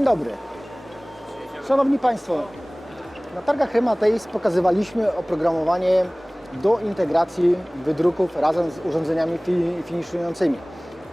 dobry. Szanowni Państwo, na targach Hemateis pokazywaliśmy oprogramowanie do integracji wydruków razem z urządzeniami fi- finiszującymi.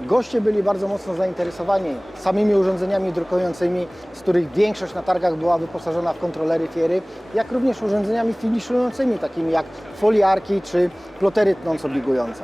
Goście byli bardzo mocno zainteresowani samymi urządzeniami drukującymi, z których większość na targach była wyposażona w kontrolery fiery, jak również urządzeniami finiszującymi, takimi jak foliarki czy plotery tnąco-bigujące.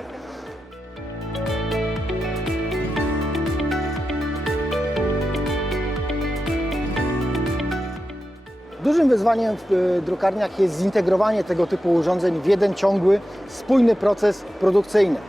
Dużym wyzwaniem w y, drukarniach jest zintegrowanie tego typu urządzeń w jeden ciągły, spójny proces produkcyjny.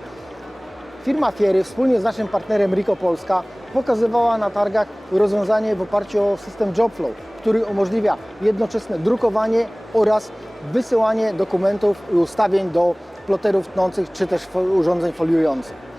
Firma Fiery wspólnie z naszym partnerem Rico Polska pokazywała na targach rozwiązanie w oparciu o system JobFlow, który umożliwia jednoczesne drukowanie oraz wysyłanie dokumentów i ustawień do ploterów tnących czy też urządzeń foliujących.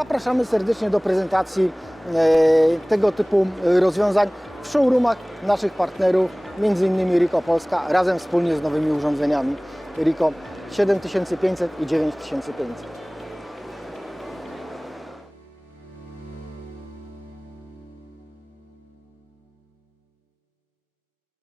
Zapraszamy serdecznie do prezentacji e, tego typu rozwiązań w showroomach naszych partnerów, m.in. Rico Polska, razem wspólnie z nowymi urządzeniami Rico 7500 i 9500.